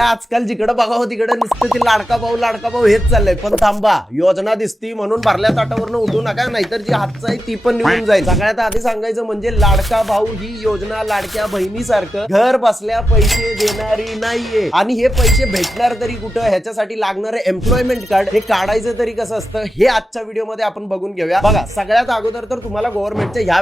आयला आजकाल जिकडे बघावं हो, तिकडे नुसतं ती लाडका भाऊ लाडका भाऊ हेच चाललंय. पण थांबा योजना दिसती म्हणून भरल्या ताटावरनं उठू नका नाहीतर जी हातचा आहे ती पण निघून जाईल. सगळ्यात आधी सांगायचं म्हणजे लाडका भाऊ ही योजना लाडक्या बहिणीसारखं घर बसल्या पैसे देणारी नाहीये. आणि हे पैसे भेटणार तरी कुठं? ह्याच्यासाठी लागणारे एम्प्लॉयमेंट कार्ड हे काढायचं तरी कसं असतं? हे आजच्या व्हिडिओमध्ये आपण बघून घेऊया. बघा सगळ्यात अगोदर तर तुम्हाला गव्हर्नमेंटच्या ह्या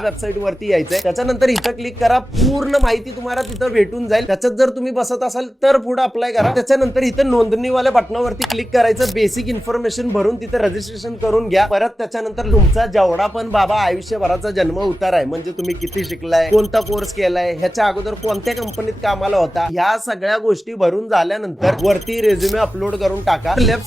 वेबसाईट वरती यायचंय. त्याच्यानंतर इथं क्लिक करा पूर्ण माहिती तुम्हाला तिथं भेटून जाईल. त्याच्यात जर तुम्ही बसत असाल तर पुढे अप्लाय करा त्याच्यानंतर इथं नोंदणीवाल्या बटनावरती क्लिक करायचं बेसिक इन्फॉर्मेशन भरून तिथं रजिस्ट्रेशन करून घ्या. परत त्याच्यानंतर तुमचा जेवढा पण बाबा आयुष्यभराचा जन्म उतार आहे म्हणजे तुम्ही किती शिकलाय कोणता कोर्स केलाय ह्याच्या अगोदर कोणत्या कंपनीत कामाला होता ह्या सगळ्या गोष्टी भरून झाल्यानंतर वरती रेझ्युमे अपलोड करून टाका. लेफ्ट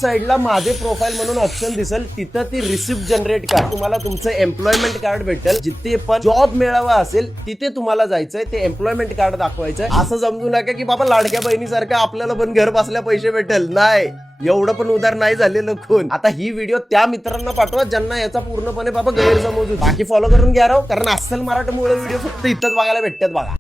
साईडला माझे प्रोफाईल म्हणून ऑप्शन दिसेल तिथं ती रिसिप्ट जनरेट करा. तुम्हाला तुमचं एम्प्लॉयमेंट कार्ड भेटेल. जिथे पण जॉब मेळावा असेल तिथे तुम्हाला जायचंय ते एम्प्लॉयमेंट कार्ड दाखवायचंय. असं समजू नका की बाबा लाडक्या बहिणीसारखं आपल्याला पण घर बसल्या पैसे भेटेल. नाही एवढं पण उदार नाही झालेलं खून. आता ही व्हिडिओ त्या मित्रांना पाठवा ज्यांना याचा पूर्णपणे बाबा गैरसमज बाकी फॉलो करून घ्या राव कारण अस्सल मराठीमुळे व्हिडिओ फक्त इथंच बघायला भेटतात बघा.